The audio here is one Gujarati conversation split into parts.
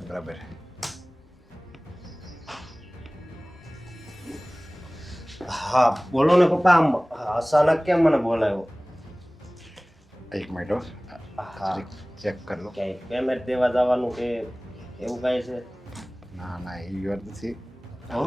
બરાબર હા બોલો ને પપ્પા આમ અચાનક કેમ મને બોલાવ્યો એક મિનિટ હો. હા. ચેક કરી લો ક્યાંય પેમેન્ટ દેવા જવાનું કે એવું કાંઈ છે ના ના એ વાત નથી હો?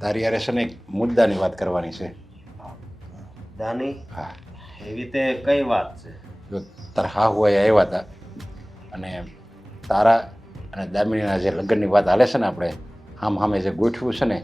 તારી યારે છે ને એક મુદ્દાની વાત કરવાની છે દાની હા એવી રીતે કઈ વાત છે જો તારા હા હોય આવ્યા હતા અને તારા અને દામિનીના જે લગ્નની વાત હાલે છે ને આપણે આમ સામે જે ગોઠવું છે ને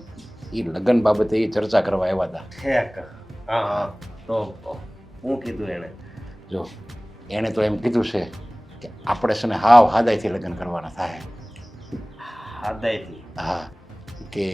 એ લગ્ન બાબતે એ ચર્ચા કરવા આવ્યા હતા. ઠેક હા હા તો હું કીધું એને જો એણે તો એમ કીધું છે કે આપણે છે ને હાવ હાદાઈથી લગ્ન કરવાના થાય. હાદાયથી હા કે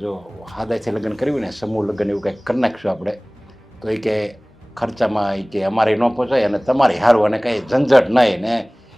જો હાદાઈથી લગ્ન કર્યું ને સમૂહ લગ્ન એવું કંઈક કરી નાખશું આપણે તો એ કે ખર્ચામાં એ કે અમારે ન પહોંચાય અને તમારી સારું અને કંઈ ઝંઝટ નહીં ને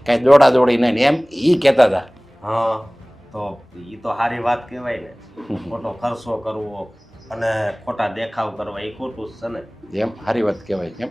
કાંઈ દોડા દોડી નહીં ને એમ એ કહેતા હતા. હા તો એ તો સારી વાત કહેવાય ને. ખોટો ખર્ચો કરવો અને ખોટા દેખાવ કરવા એ ખોટું જ છે ને. એમ સારી વાત કહેવાય કેમ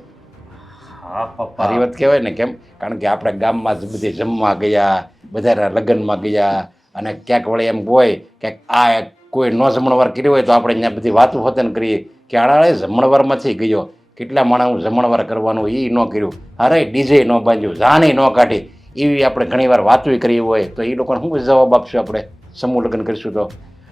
હા સારી પપ્પા વાત કહેવાય ને કેમ? કારણ કે આપણે ગામમાં જ બધે જમવા ગયા બધાના લગ્નમાં ગયા અને ક્યાંક વળી એમ હોય કે આ કોઈ ન જમણવાર કર્યું હોય તો આપણે અહીંયા બધી વાતો હોતન કરીએ કે આણાળે જમણવારમાંથી ગયો. કેટલા માણસ જમણવાર કરવાનું એ ન કર્યું. અરે ડીજે ન બાંધ્યું જાણે ન કાઢી. એવી આપણે ઘણીવાર વાતો કરી હોય તો એ લોકોને શું જવાબ આપશું આપણે? સમૂહ લગ્ન કરીશું તો?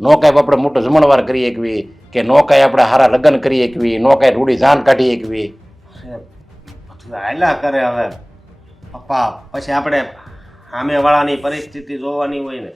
નો કાંઈ આપણે મોટો જમણવાર કરી એકવી કે નો કાંઈ આપણે હારા લગ્ન કરી એકવી નો કાંઈ રૂડી જાન કાઢી એકવી હાલ્યા કરે હવે. પપ્પા પછી આપણે સામેવાળાની પરિસ્થિતિ જોવાની હોય ને.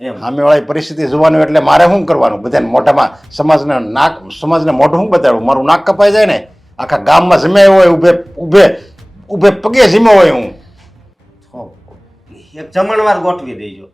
એમ. સામેવાળી પરિસ્થિતિ જોવાની એટલે મારે શું કરવાનું? બધાને મોઢામાં સમાજને નાક સમાજને મોઢું શું બતાડું મારું નાક કપાઈ જાય ને? આખા ગામમાં જમ્યા હોય ઊભે ઊભે ઊભે પગે જીમ્યો હોય હું. એક જમણવાર ગોઠવી દેજો.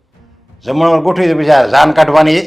જમણવાર ગોઠવી દે પછી આ જાન કાઢવાની.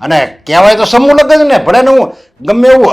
અને કહેવાય તો સમૂહ લગ્ન ને ભલે ને હું ગમે એવું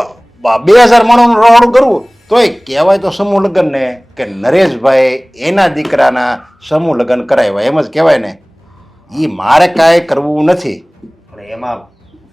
બે હજાર માણસનું રવાડું કરવું તોય કહેવાય તો સમૂહ લગ્ન ને કે નરેશભાઈ એના દીકરાના સમૂહ લગ્ન કરાવ્યા એમ જ કહેવાય ને. એ મારે કાંઈ કરવું નથી. પણ એમાં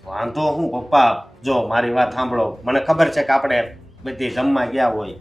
વાંધો હું પપ્પા જો મારી વાત સાંભળો. મને ખબર છે કે આપણે બધી જમવા ગયા હોય.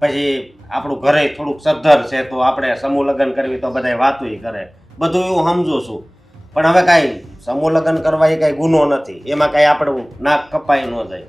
પછી આપણું ઘરે થોડુંક સદ્ધર છે તો આપણે સમૂહ લગ્ન કરવી તો બધા વાતુંય કરે. બધું એવું સમજો છું. પણ હવે કાંઈ સમૂહ લગ્ન કરવા એ કાંઈ ગુનો નથી. એમાં કાંઈ આપણું નાક કપાઈ ન જાય.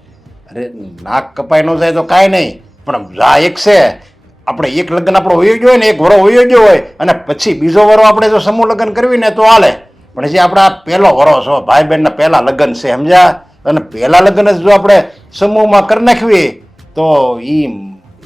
અરે, નાક કપાઈ ન જાય તો કાંઈ નહીં. પણ જા એક છે. આપણે એક લગ્ન આપણો હોઈ ગયો હોય ને, એક વરો હોઈ ગયો હોય, અને પછી બીજો વરો આપણે જો સમૂહ લગ્ન કરવી ને તો હાલે. પણ હજી આપણા પહેલો વરો છો ભાઈ બહેનના પહેલાં લગ્ન છે, સમજ્યા? અને પહેલાં લગ્ન જ જો આપણે સમૂહમાં કરી નાખવી તો ઈ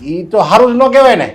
ઈ તો સારું જ ન કહેવાય ને.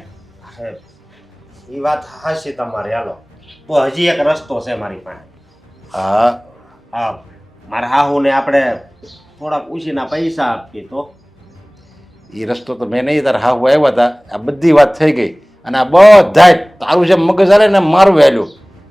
એ વાત હાશી તમારી હાલો. તો હજી એક રસ્તો છે મારી પાસે. હા. હા મારા હાહુને આપણે થોડાક ઉછીના પૈસા આપીએ તો. એ રસ્તો તો મેં નહીં તારા હા આવ્યા હતા. આ બધી વાત થઈ ગઈ. અને આ બધાય તારું જેમ મગજ હાલે ને મારું વહેલું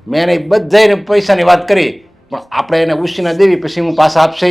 મેં એને બધાને પૈસાની વાત કરી પણ આપણે એને ઉછીના દેવી પછી હું પાછા આપશે.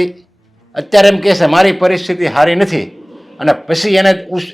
અત્યારે એમ કહેશે મારી પરિસ્થિતિ સારી નથી. અને પછી એને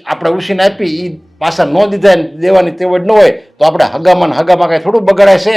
આપણે ઉછીને આપી એ પાછા ન દીધા દેવાની તેવડ ન હોય તો આપણે હગામાં હગામાં કાંઈ થોડું બગડાય છે.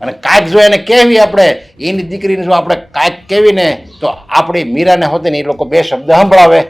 અને કાંઈક જો એને કહેવી આપણે એની દીકરીને જો આપણે કાંઈક કહેવીને તો આપણી મીરાને હોતે ને એ લોકો બે શબ્દ સંભળાવે.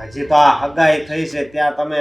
હજી તો આ હગાઈ થઈ છે ત્યાં તમે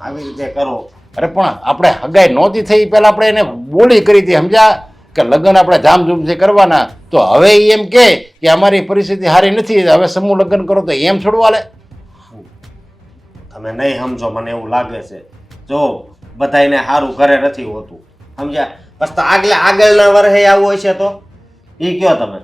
આવી રીતે કરો. અરે પણ આપણે હગાઈ નહોતી થઈ પહેલાં આપણે એને બોલી કરી હતી સમજ્યા? કે લગ્ન આપણે ધામધૂમથી કરવાના તો હવે એમ કહે કે અમારી પરિસ્થિતિ સારી નથી હવે સમૂહ લગ્ન કરો તો એમ છોડવા લે. તમે નહીં સમજો મને એવું લાગે છે. જો બધાયને સારું ઘરે નથી હોતું. સમજ્યા? બસ તો આગલે આગળના વર્ષે આવું હોય છે તો? એ કયો તમે?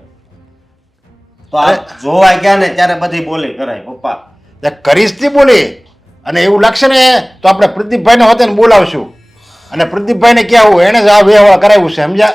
તો આ જોવા ગયા ને ત્યારે બધી બોલી કરાય પપ્પા. કરીશ તી બોલી અને એવું લાગશે ને તો આપણે પ્રદીપભાઈને હોતે ને બોલાવશું. અને પ્રદીપભાઈને ક્યાં એને જ આ વ્યવહાર કરાવ્યું છે સમજ્યા?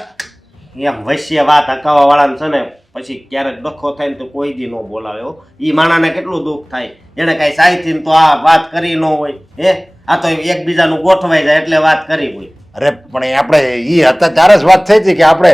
એમ વૈશ્ય વાત હકાવા વાળાને છે ને પછી ક્યારેક ડખો થાય ને તો કોઈ દી ન બોલાવે હો. એ માણાને કેટલું દુઃખ થાય? એને કાંઈ સાહીથી તો આ વાત કરી ન હોય હે? આ તો એકબીજાનું ગોઠવાઈ જાય એટલે વાત કરી હોય. અરે પણ આપણે એ હતા ત્યારે જ વાત થઈ હતી કે આપણે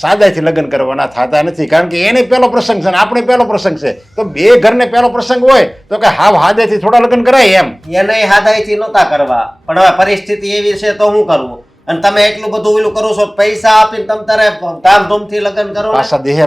સાદાથી લગ્ન કરવાના થતા નથી. કારણ કે એને પહેલો પ્રસંગ છે ને આપણે પહેલો પ્રસંગ છે. તો બે ઘરને પહેલો પ્રસંગ હોય તો કે હાવ હાદેથી થોડા લગ્ન કરાય એમ. એને હાદાઈથી નહોતા કરવા. પણ હવે પરિસ્થિતિ એવી છે તો શું કરવું અને તમે એટલું બધું ઓલું કરો છો પૈસા આપીને તમે તારે ધામધૂમથી લગ્ન કરો. પાછા દેહે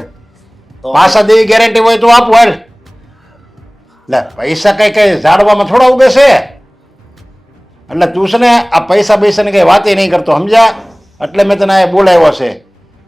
તો પાછા દેવી ગેરંટી હોય તો આપો હાલ. લે પૈસા કઈ કઈ ઝાડવામાં થોડા ઉગે છે. એટલે તું છે ને આ પૈસા પૈસાની કંઈ વાતે નહીં કરતો સમજ્યા? એટલે મેં તને આ બોલાવ્યો છે.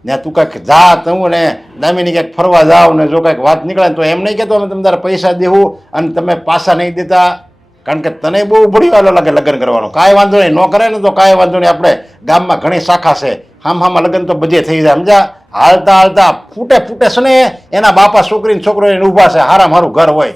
ને તું કાંઈક જા તું ને દામીની ક્યાંક ફરવા જાવ ને જો કંઈક વાત નીકળે તો એમ નહીં કહેતો અમે તમે તારા પૈસા દેવું અને તમે પાછા નહીં દેતા. કારણ કે તને બહુ બળી વાલો લાગે લગ્ન કરવાનો. કાંઈ વાંધો નહીં. ન કરે ને તો કાંઈ વાંધો નહીં. આપણે ગામમાં ઘણી શાખા છે. હામ હામાં લગ્ન તો બધે થઈ જાય. સમજા? હાલતા હાલતા ફૂટે ફૂટે છે ને એના બાપા છોકરીને છોકરો એને ઊભા છે. હારા મારું ઘર હોય.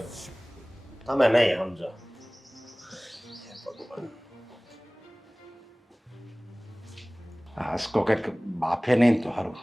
તમે નહીં સમજો. હાસકો કંઈક બાફે નહીં તો સારું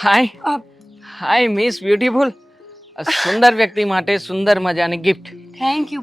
હાય હાય મિસ બ્યુટીફુલ સુંદર વ્યક્તિ માટે સુંદર મજાની ગિફ્ટ થેન્ક યુ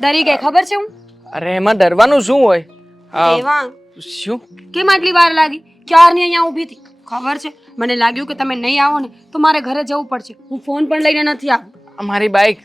ડરી ગઈ ખબર છે હું? અરે એમાં ડરવાનું શું હોય? દેવાંગ. શું? કેમ આટલી વાર લાગી? ક્યારની અહીંયા ઊભી હતી? ખબર છે? મને લાગ્યું કે તમે નહીં આવો ને તો મારે ઘરે જવું પડશે. હું ફોન પણ લઈને નથી આવ. આ મારી બાઇક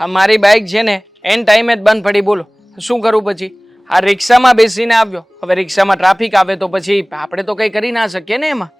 હા મારી બાઇક છે ને એન ટાઈમે જ બંધ પડી બોલો. શું કરું પછી? આ રિક્ષામાં બેસીને આવ્યો. હવે રિક્ષામાં ટ્રાફિક આવે તો પછી આપણે તો કંઈ કરી ના શકીએ ને એમાં.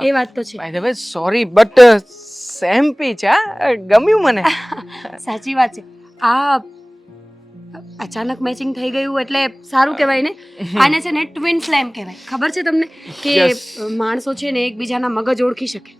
એ વાત તો છે. By the way sorry but same pitch હા? ગમ્યું મને. સાચી વાત છે. આ અચાનક મેચિંગ થઈ ગયું એટલે સારું કહેવાય ને? આને છે ને ટ્વિન ફ્લેમ કહેવાય. ખબર છે તમને કે માણસો છે ને એકબીજાના મગજ ઓળખી શકે?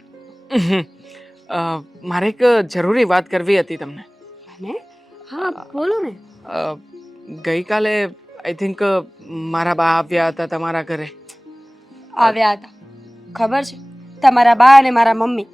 મારે એક જરૂરી વાત કરવી હતી તમને. હા બોલો ને. ગઈકાલે આઈ થિંક મારા બા આવ્યા હતા તમારા ઘરે. આવ્યા હતા. ખબર છે? તમારા બા અને મારા મમ્મી.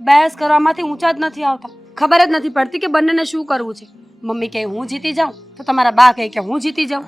બહેસ કરવામાંથી ઊંચા જ નથી આવતા. ખબર જ નથી પડતી કે બંનેને શું કરવું છે. મમ્મી કહે, હું જીતી જાઉં? તો તમારા બા કહે કે, હું જીતી જાઉં.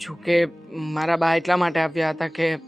જો કે મારા બા એટલા માટે આવ્યા હતા કે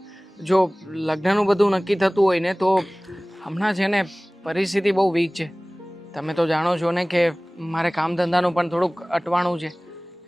જો લગ્નનું બધું નક્કી થતું હોય ને તો હમણાં છે ને પરિસ્થિતિ બહુ વીક છે. તમે તો જાણો છો ને કે મારે કામ ધંધાનું પણ થોડુંક અટવાણું છે.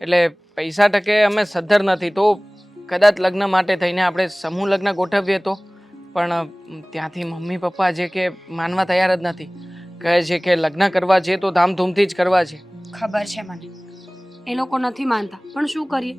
એટલે પૈસા ટકે અમે સદ્ધર નથી તો કદાચ લગ્ન માટે થઈને આપણે સમૂહ લગ્ન ગોઠવીએ તો? પણ ત્યાંથી મમ્મી પપ્પા જે કે માનવા તૈયાર જ નથી. કહે છે કે લગ્ન કરવા છે તો ધામધૂમથી જ કરવા છે. ખબર છે મને. એ લોકો નથી માનતા. પણ શું કરીએ?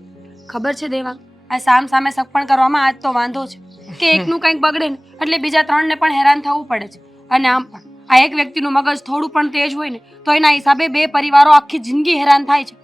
ખબર છે દેવાંગ આ સામ સામે સગપણ કરવામાં આજ તો વાંધો છે. કે એકનું કંઈક બગડે ને એટલે બીજા ત્રણને પણ હેરાન થવું પડે છે. અને આમ પણ. આ એક વ્યક્તિનું મગજ થોડું પણ તેજ હોય ને તો એના હિસાબે બે પરિવારો આખી જિંદગી હેરાન થાય છે.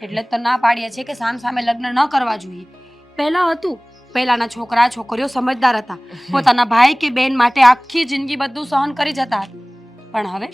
એટલે તો ના પાડીએ છીએ કે સામ સામે લગ્ન ન કરવા જોઈએ. પહેલાં હતું પહેલાંના છોકરા, છોકરીઓ સમજદાર હતા. પોતાના ભાઈ કે બેન માટે આખી જિંદગી બધું સહન કરી જતા હતા. પણ હવે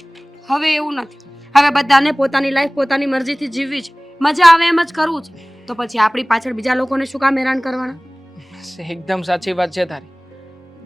હવે એવું નથી. હવે બધાને પોતાની લાઈફ પોતાની મરજીથી જીવવી છે. મજા આવે એમ જ કરવું છે. તો પછી આપણી પાછળ બીજા લોકોને શું કામ હેરાન કરવાના? એકદમ સાચી વાત છે તારી.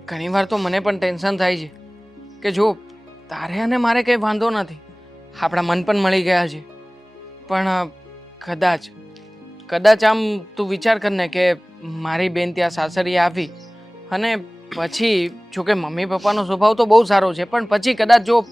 ઘણીવાર તો મને પણ ટેન્શન થાય છે કે જો, તારે અને મારે કંઈ વાંધો નથી. આપણા મન પણ મળી ગયા છે. પણ કદાચ કદાચ આમ તું વિચાર કરને કે મારી બેન ત્યાં સાસરી આવી અને પછી જો કે મમ્મી પપ્પાનો સ્વભાવ તો બહુ સારો છે, પણ પછી કદાચ જો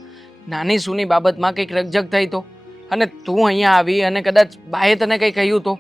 નાની સૂની બાબતમાં કંઈક રકઝક થઈ તો? અને તું અહીંયા આવી અને કદાચ બાએ તને કંઈ કહ્યું તો?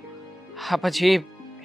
હા, પછી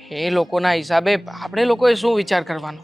એ લોકોના હિસાબે આપણે લોકોએ શું વિચાર કરવાનો?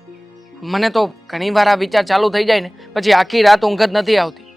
મને તો ઘણી વાર આ વિચાર ચાલુ થઈ જાય ને, પછી આખી રાત ઊંઘ જ નથી આવતી.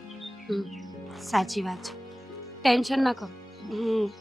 સાચી વાત છે. ટેન્શન ના કરો. હું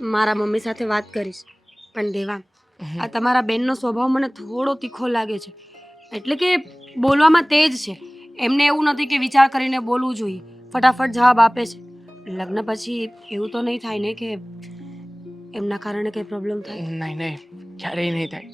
મારા મમ્મી સાથે વાત કરીશ. પણ દેવાંગ આ તમારા બેનનો સ્વભાવ મને થોડો તીખો લાગે છે. એટલે કે બોલવામાં તેજ છે. એમને એવું નથી કે વિચાર કરીને બોલવું જોઈએ. ફટાફટ જવાબ આપે છે. લગ્ન પછી એવું તો નહીં થાય ને કે એમના કારણે કંઈ પ્રોબ્લેમ થાય? નહીં નહીં. ક્યારેય નહીં થાય.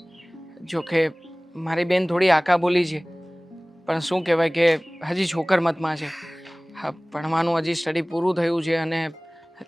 જો કે મારી બેન થોડી આકા બોલી છે. પણ શું કહેવાય કે હજી છોકર મતમાં છે. ભણવાનું હજી સ્ટડી પૂરું થયું છે અને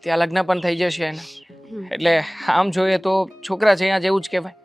ત્યાં લગ્ન પણ થઈ જશે એને. એટલે આમ જોઈએ તો છોકરા છે અહીંયા જેવું જ કહેવાય.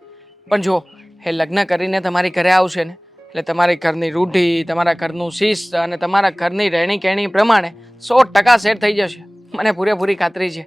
પણ જો એ લગ્ન કરીને તમારી ઘરે આવશે ને એટલે તમારી ઘરની રૂઢિ તમારા ઘરનું શિસ્ત અને તમારા ઘરની રહેણી કહેણી પ્રમાણે સો ટકા સેટ થઈ જશે. મને પૂરેપૂરી ખાતરી છે.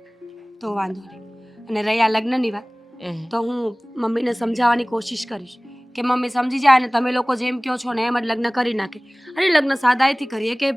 તો વાંધો નહીં. અને રહી આ લગ્નની વાત. તો હું મમ્મીને સમજાવવાની કોશિશ કરીશ કે મમ્મી સમજી જાય અને તમે લોકો જેમ કહો છો ને એમ જ લગ્ન કરી નાખે. અરે લગ્ન સાદાઈથી કરીએ કે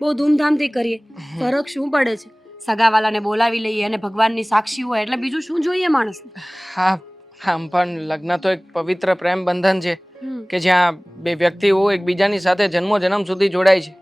બહુ ધૂમધામથી કરીએ? ફરક શું પડે છે? સગાવાલાને બોલાવી લઈએ અને ભગવાનની સાક્ષી હોય એટલે બીજું શું જોઈએ માણસ? હા આમ પણ લગ્ન તો એક પવિત્ર પ્રેમ બંધન છે કે જ્યાં બે વ્યક્તિઓ એકબીજાની સાથે જન્મો જન્મ સુધી જોડાય છે.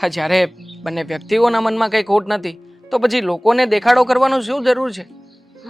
હા જ્યારે બંને વ્યક્તિઓના મનમાં કંઈ ખોટ નથી તો પછી લોકોને દેખાડો કરવાનો શું જરૂર છે?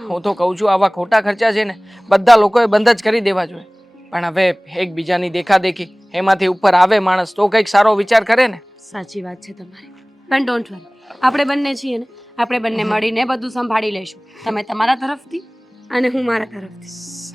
હું તો કહું છું આવા ખોટા ખર્ચા છે ને બધા લોકોએ બંધ જ કરી દેવા જોઈએ. પણ હવે એકબીજાની દેખાદેખી એમાંથી ઉપર આવે માણસ તો કંઈક સારો વિચાર કરે ને. સાચી વાત છે તમારી. પણ ડોન્ટ વરી આપણે બંને છીએ ને. આપણે બંને મળીને બધું સંભાળી લઈશું. તમે તમારા તરફથી અને હું મારા તરફથી.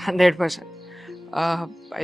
હંડ્રેડ પર્સન્ટ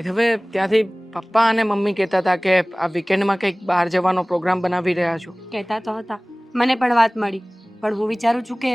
હવે ત્યાંથી પપ્પા અને મમ્મી કહેતા હતા કે આ વીકેન્ડમાં કંઈક બહાર જવાનો પ્રોગ્રામ બનાવી રહ્યા છો. કહેતા તો હતા. મને પણ વાત મળી. પણ હું વિચારું છું કે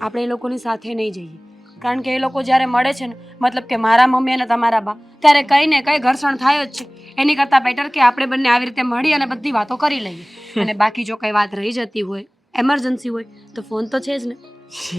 આપણે એ લોકોની સાથે નહીં જઈએ. કારણ કે એ લોકો જ્યારે મળે છે ને મતલબ કે મારા મમ્મી અને તમારા બા ત્યારે કંઈ ને કંઈ ઘર્ષણ થાય જ છે. એની કરતાં બેટર કે આપણે બંને આવી રીતે મળી અને બધી વાતો કરી લઈએ. અને બાકી જો કંઈ વાત રહી જતી હોય એમરજન્સી હોય તો ફોન તો છે જ ને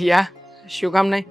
યા શું કામ નહીં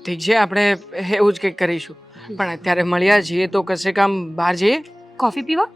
ઠીક છે આપણે એવું જ કંઈક કરીશું પણ અત્યારે મળ્યા છીએ તો કશે કામ બહાર જઈએ કોફી પીવા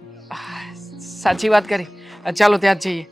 સાચી વાત કરી ચાલો ત્યાં જ જઈએ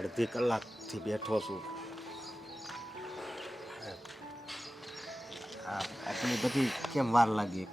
અડધી કલાકથી બેઠો છું આટલી બધી કેમ વાર લાગી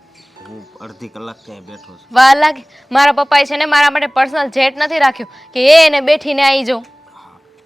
હું અડધી કલાક ત્યાં બેઠો છું. વાર લાગે. મારા પપ્પાએ છે ને મારા માટે પર્સનલ જેટ નથી રાખ્યો કે એ એને બેઠીને આવી જાઉં.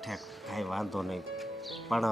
ઠેક કાંઈ વાંધો નહીં. પણ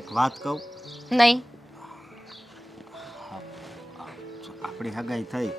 એક વાત કહું? નહીં. આપણી હગાઈ થઈ.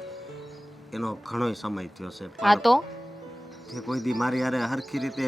એનો ઘણોય સમય થયો છે. હા તો? તે કોઈ દી મારી હારે હરખી રીતે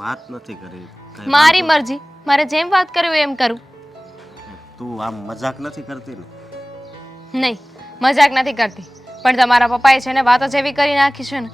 વાત નથી કરી. કાંઈ મારી મરજી. મારે જેમ વાત કરવી હોય એમ કરું. તું આમ મજાક નથી કરતી ને? નહીં મજાક નથી કરતી. પણ તમારા પપ્પાએ છે ને વાત જ એવી કરી નાખી છે ને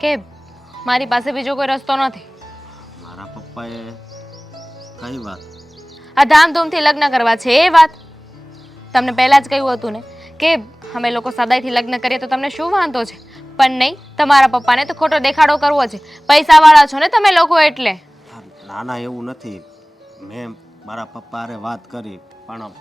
કે મારી પાસે બીજો કોઈ રસ્તો નથી. મારા પપ્પાએ કઈ વાત? આ ધામધૂમથી લગ્ન કરવા છે એ વાત. તમને પહેલાં જ કહ્યું હતું ને કે અમે લોકો સદાયથી લગ્ન કરીએ તો તમને શું વાંધો છે? પણ નહીં તમારા પપ્પાને તો ખોટો દેખાડો કરવો છે. પૈસાવાળા છો ને તમે લોકો એટલે. ના ના એવું નથી. મેં મારા પપ્પા વાત કરી પણ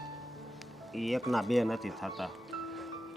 એ એકના બે નથી થતા.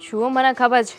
જુઓ મને ખબર છે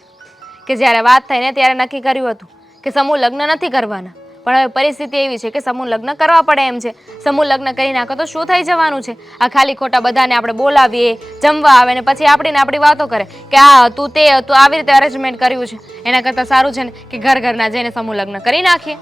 કે જ્યારે વાત થઈ ને ત્યારે નક્કી કર્યું હતું કે સમૂહ લગ્ન નથી કરવાના. પણ હવે પરિસ્થિતિ એવી છે કે સમૂહ લગ્ન કરવા પડે એમ છે. સમૂહ લગ્ન કરી નાખો તો શું થઈ જવાનું છે? આ ખાલી ખોટા બધાને આપણે બોલાવીએ જમવા આવે ને પછી આપણી ને આપણી વાતો કરે કે આ હતું તે હતું આવી રીતે અરેન્જમેન્ટ કર્યું છે. એના કરતાં સારું છે ને કે ઘર ઘરના જઈને સમૂહ લગ્ન કરી નાખીએ.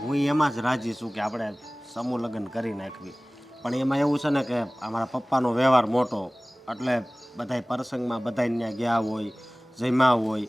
હું એમાં જ રાજી છું કે આપણે સમૂહ લગ્ન કરી નાખવી. પણ એમાં એવું છે ને કે અમારા પપ્પાનો વ્યવહાર મોટો એટલે બધાય પ્રસંગમાં બધાય ત્યાં ગયા હોય જમ્યા હોય.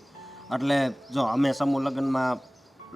એટલે જો અમે સમૂહ લગ્નમાં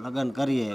લગ્ન કરીએ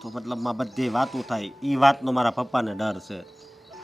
તો મતલબમાં બધી વાતો થાય. એ વાતનો મારા પપ્પાને ડર છે.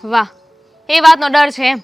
વાહ એ વાતનો ડર છે એમ.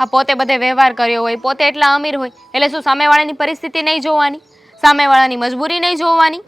આ પોતે બધે વ્યવહાર કર્યો હોય પોતે એટલા અમીર હોય એટલે શું સામેવાળાની પરિસ્થિતિ નહીં જોવાની? સામેવાળાની મજબૂરી નહીં જોવાની?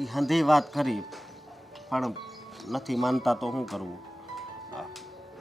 એ હંધી વાત કરી પણ નથી માનતા તો શું કરવું?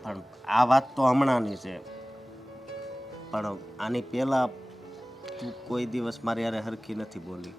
પણ આ વાત તો હમણાંની છે. પણ આની પહેલા તું કોઈ દિવસ મારી યારે હરખી નથી બોલી.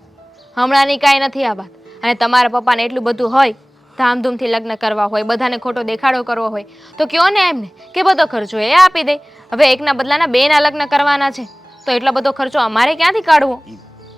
હમણાંની કાંઈ નથી આ વાત. અને તમારા પપ્પાને એટલું બધું હોય ધામધૂમથી લગ્ન કરવા હોય બધાને ખોટો દેખાડો કરવો હોય તો કયો ને એમને? કે બધો ખર્ચો એ આપી દે. હવે એકના બદલાના બેના લગ્ન કરવાના છે તો એટલો બધો ખર્ચો અમારે ક્યાંથી કાઢવો?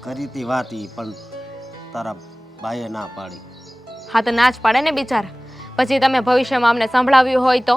કરી તી વાત ઈ પણ તારા બાએ ના પાડી. હા તો ના જ પાડે ને બિચારા. પછી તમે ભવિષ્યમાં અમને સંભળાવ્યું હોય તો?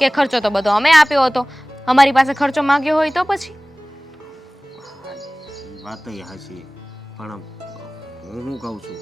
કે ખર્ચો તો બધો અમે આપ્યો હતો. અમારી પાસે ખર્ચો માંગ્યો હોય તો પછી. વાત હાચી. પણ હું શું કહું છું?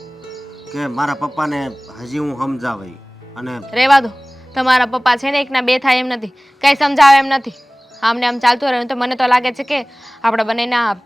કે મારા પપ્પાને હજી હું સમજાવી અને રહેવા દો. તમારા પપ્પા છે ને એકના બે થાય એમ નથી. કઈ સમજાવે એમ નથી. આમને આમ ચાલતું રહ્યું તો મને તો લાગે છે કે આપણે બંનેના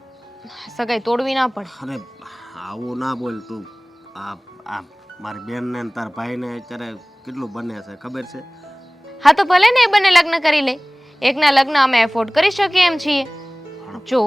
સગાઈ તોડવી ના પડે. અરે આવું ના બોલ તું. આ આ મારી બેનને ને તાર ભાઈને અત્યારે કેટલું બને છે ખબર છે? હા તો ભલે ને એ બંને લગ્ન કરી લે. એકના લગ્ન અમે એફોર્ડ કરી શકીએ એમ છીએ. જો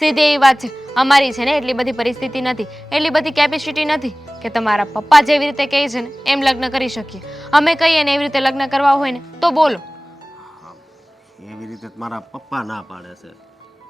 સીધી એવી વાત છે. અમારી છે ને એટલી બધી પરિસ્થિતિ નથી એટલી બધી કેપેસિટી નથી કે તમારા પપ્પા જેવી રીતે કહે છે ને એમ લગ્ન કરી શકીએ. અમે કહીએ ને એવી રીતે લગ્ન કરવા હોય ને તો બોલો. એવી રીતે મારા પપ્પા ના પાડે છે.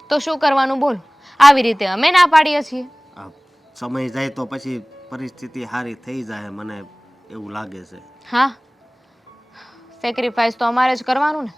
તો શું કરવાનું બોલો? આવી રીતે અમે ના પાડીએ છીએ. સમય જાય તો પછી પરિસ્થિતિ સારી થઈ જાય મને એવું લાગે છે. હા સેક્રિફાઈસ તો અમારે જ કરવાનું ને.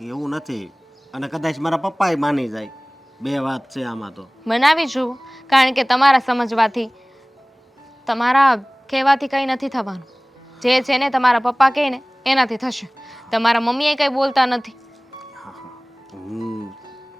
એવું નથી. અને કદાચ મારા પપ્પાય માની જાય. બે વાત છે આમાં તો. મનાવી છું કારણ કે તમારા સમજવાથી તમારા કહેવાથી કંઈ નથી થવાનું. જે છે ને તમારા પપ્પા કહે ને એનાથી થશે. તમારા મમ્મીએ કંઈ બોલતા નથી. હા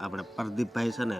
આપણે પ્રદીપભાઈ છે ને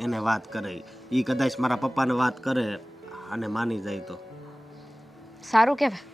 એને વાત કરે. એ કદાચ મારા પપ્પાને વાત કરે અને માની જાય તો. સારું કહેવાય.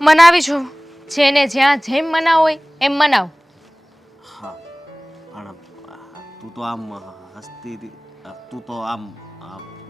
મનાવી જુઓ જેને જ્યાં જેમ મનાવ હોય એમ મનાવ. હા પણ તું તો આમ હસતી તું તો આમ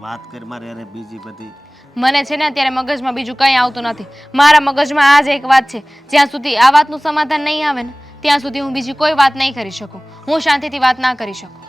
વાત કર મારે અરે બીજી બધી. મને છે ને અત્યારે મગજમાં બીજું કંઈ આવતું નથી. મારા મગજમાં આ જ એક વાત છે. જ્યાં સુધી આ વાતનું સમાધાન નહીં આવે ને ત્યાં સુધી હું બીજી કોઈ વાત નહીં કરી શકું. હું શાંતિથી વાત ના કરી શકું.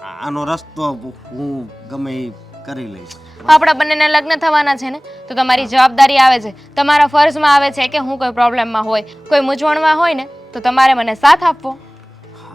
આનો રસ્તો હું ગમે કરી લઈશ આપણા બંનેના લગ્ન થવાના છે ને? તો તમારી જવાબદારી આવે છે. તમારા ફરજમાં આવે છે કે હું કોઈ પ્રોબ્લેમમાં હોય કોઈ મૂંઝવણમાં હોય ને તો તમારે મને સાથ આપવો.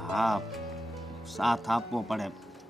હા સાથ આપવો પડે.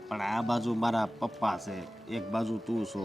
પણ આ બાજુ મારા પપ્પા છે. એક બાજુ તું છો.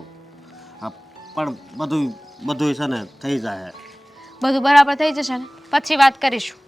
હા પણ બધું બધું છે ને થઈ જાય. બધું બરાબર થઈ જશે ને? પછી વાત કરીશું.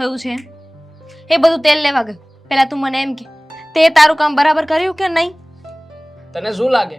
થયું છે? એ બધું તેલ લેવા ગયું. પહેલા તું મને એમ કે તે તારું કામ બરાબર કર્યું કે નહીં? તને શું લાગે?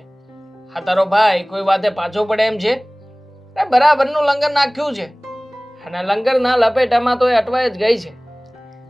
આ તારો ભાઈ કોઈ વાતે પાછો પડે એમ છે? એ બરાબરનું લંગર નાખ્યું છે. અને લંગરના લપેટામાં તો એ અટવાય જ ગઈ છે.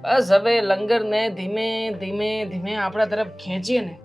બસ હવે લંગરને ધીમે ધીમે ધીમે આપણા તરફ ખેંચીએ ને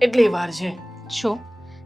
એટલી વાર છે. છો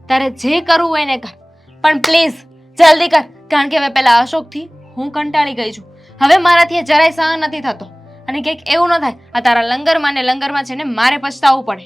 તારે જે કરવું હોય ને કર. પણ પ્લીઝ જલ્દી કર. કારણ કે હવે પેલા અશોકથી હું કંટાળી ગઈ છું. હવે મારાથી એ જરાય સહન નથી થતો. અને કંઈક એવું ન થાય, આ તારા લંગરમાં ને લંગરમાં છે ને મારે પછતાવું પડે.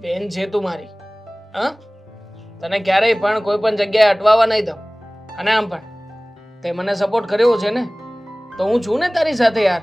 બેન છે તું મારી. હા? તને ક્યારેય પણ કોઈ પણ જગ્યાએ અટવાવા નહીં દઉં. અને આમ પણ. તે મને સપોર્ટ કર્યો છે ને? તો હું છું ને તારી સાથે યાર.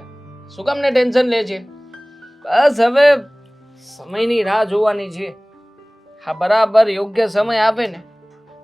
શું કામ ને ટેન્શન લે છે? બસ હવે સમયની રાહ જોવાની છે. હા, બરાબર, યોગ્ય સમય આવે ને.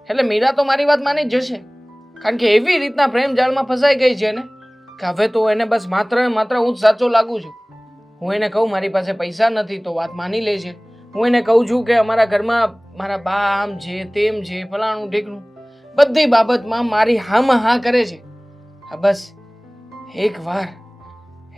એટલે મીરા તો મારી વાત માની જ જશે. કારણ કે એવી રીતના પ્રેમ જાળમાં ફસાઈ ગઈ છે ને? કે હવે તો એને બસ માત્ર માત્ર હું જ સાચો લાગુ છું. હું એને કહું, મારી પાસે પૈસા નથી, તો વાત માની લે છે હું એને કહું છું કે અમારા ઘરમાં મારા બા આમ છે તેમ છે ફલાણું ઢીકણું, બધી બાબતમાં મારી હામાં હા કરે છે. હા, બસ. એક વાર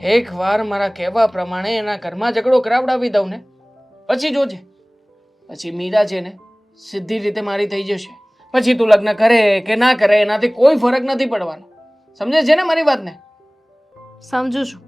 એક વાર મારા કહેવા પ્રમાણે એના ઘરમાં ઝઘડો કરાવડાવી દઉં ને, પછી જોજે. પછી મીરા છે ને, સીધી રીતે મારી થઈ જશે. પછી તું લગ્ન કરે કે ના કરે, એનાથી કોઈ ફરક નથી પડવાનો. સમજે છે ને મારી વાતને? સમજુ છું.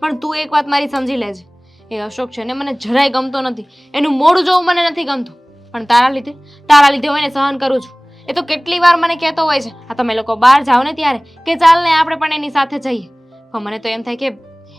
પણ તું એક વાત મારી સમજી લેજે. એ અશોક છે ને મને જરાય ગમતો નથી. એનું મોડું જોવું મને નથી ગમતું. પણ તારા લીધે તારા લીધે હું એને સહન કરું છું. એ તો કેટલી વાર મને કહેતો હોય છે, આ તમે લોકો બહાર જાઓ ને ત્યારે, કે ચાલ ને આપણે પણ એની સાથે જઈએ. પણ મને તો એમ થાય કે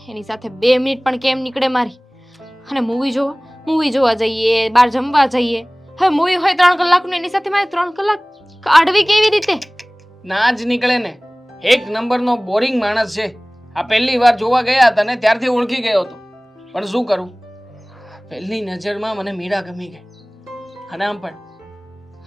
એની સાથે બે મિનિટ પણ કેમ નીકળે મારી? અને મૂવી જોવા મૂવી જોવા જઈએ, બહાર જમવા જઈએ. હવે મૂવી હોય ત્રણ કલાકનું, એની સાથે મારે ત્રણ કલાક કાઢવી કેવી રીતે? ના જ નીકળે ને. એક નંબરનો બોરિંગ માણસ છે. આ પહેલી વાર જોવા ગયા હતા ને ત્યારથી ઓળખી ગયો હતો. પણ શું કરું? પહેલી નજરમાં મને મીરા ગમી ગઈ. અને આમ પણ.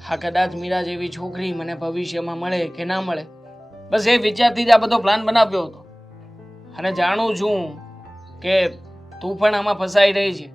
હા, કદાચ મીરા જેવી છોકરી મને ભવિષ્યમાં મળે કે ના મળે. બસ એ વિચારથી જ આ બધો પ્લાન બનાવ્યો હતો. અને જાણું છું કે તું પણ આમાં ફસાઈ રહી છે.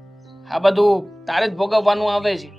આ બધું તારે જ ભોગવવાનું આવે છે.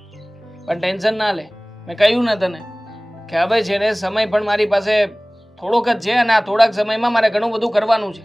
પણ ટેન્શન ના લે. મેં કહ્યું ને તને કે હવે છે ને સમય પણ મારી પાસે થોડોક જ છે અને આ થોડાક સમયમાં મારે ઘણું બધું કરવાનું છે.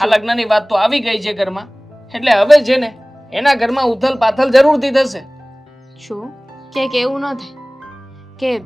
આ લગ્નની વાત તો આવી ગઈ છે ઘરમાં. એટલે હવે છે ને એના ઘરમાં ઉથલ પાથલ જરૂરથી થશે. શું? કે એવું ન થાય? કે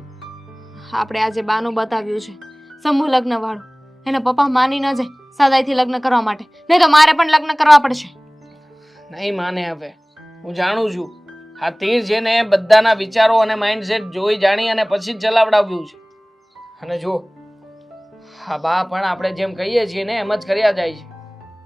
આપણે આજે બાનું બતાવ્યું છે સમૂહ લગ્ન વાળું એના પપ્પા માની ન જાય સાદાઈથી લગ્ન કરવા માટે. નહીં તો મારે પણ લગ્ન કરવા પડશે. નહીં માને હવે. હું જાણું છું. આ તીર છે ને બધાના વિચારો અને માઇન્ડસેટ જોઈ જાણી અને પછી જ ચલાવડાવ્યું છે. અને જો હા બા પણ આપણે જેમ કહીએ છીએ ને, એમ જ કર્યા જાય છે.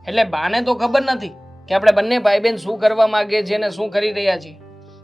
એટલે બાને તો ખબર નથી કે આપણે બંને ભાઈ બહેન શું કરવા માગીએ છીએ ને શું કરી રહ્યા છીએ.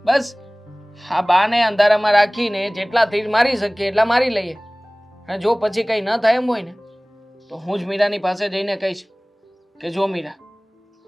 બસ હા બાને અંધારામાં રાખીને જેટલા તીર મારી શકીએ એટલા મારી લઈએ. અને જો પછી કંઈ ન થાય એમ હોય ને, તો હું જ મીરાની પાસે જઈને કહીશ કે જો મીરા,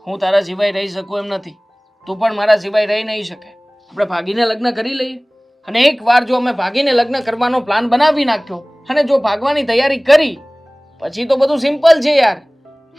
હું તારા સિવાય રહી શકું એમ નથી. તું પણ મારા સિવાય રહી નહીં શકે. આપણે ભાગીને લગ્ન કરી લઈએ. અને એકવાર જો અમે ભાગીને લગ્ન કરવાનો પ્લાન બનાવી નાખ્યો અને જો ભાગવાની તૈયારી કરી પછી તો બધું સિમ્પલ છે યાર.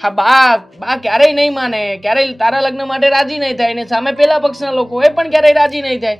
હા બા બા ક્યારેય નહીં માને. ક્યારેય તારા લગ્ન માટે રાજી નહીં થાય. ને સામે પેલા પક્ષના લોકો એ પણ ક્યારેય રાજી નહીં થાય.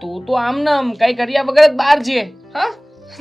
તું તો આમ નામ કઈ કર્યા વગર જ બહાર છે. હા?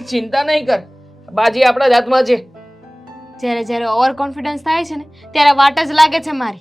ચિંતા નહીં કર. બાજી આપણા જ હાથમાં છે. જ્યારે જ્યારે ઓવર કોન્ફિડન્સ થાય છે ને ત્યારે વાટ જ લાગે છે મારી.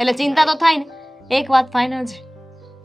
એટલે ચિંતા તો થાય ને. એક વાત ફાઇનલ છે.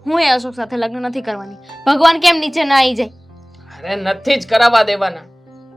હું એ અશોક સાથે લગ્ન નથી કરવાની. ભગવાન કેમ નીચે ના આવી જાય? અરે નથી જ કરાવવા દેવાના.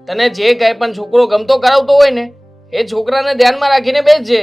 તને જે કાંઈ પણ છોકરો ગમતો કરાવતો હોય ને એ છોકરાને ધ્યાનમાં રાખીને બેસજે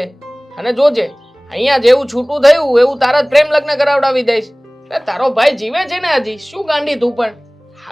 અને જોજે. અહીંયા જેવું છૂટું થયું એવું તારા પ્રેમ લગ્ન કરાવડાવી દઈશ. એટલે તારો ભાઈ જીવે છે ને હજી. શું ગાંડી તું પણ?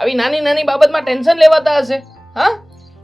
આવી નાની નાની બાબતમાં ટેન્શન લેવાતા હશે. હા?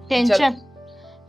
ટેન્શન?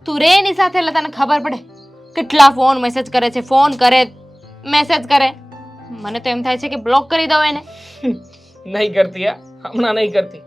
તું રે એની સાથે એટલે તને ખબર પડે. કેટલા ફોન મેસેજ કરે છે ફોન કરે મેસેજ કરે. મને તો એમ થાય છે કે બ્લોક કરી દઉં એને. નહીં કરતી હા. હમણાં નહીં કરતી.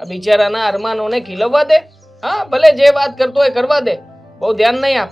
આ બિચારાના અરમાનોને ખીલવવા દે. હા, ભલે જે વાત કરતો હોય કરવા દે. બહુ ધ્યાન નહીં આપ.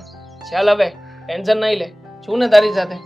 ચાલ હવે ટેન્શન નહીં લે. છું ને તારી સાથે.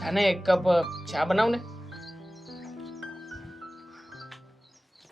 જાને એક કપ ચા બનાવ ને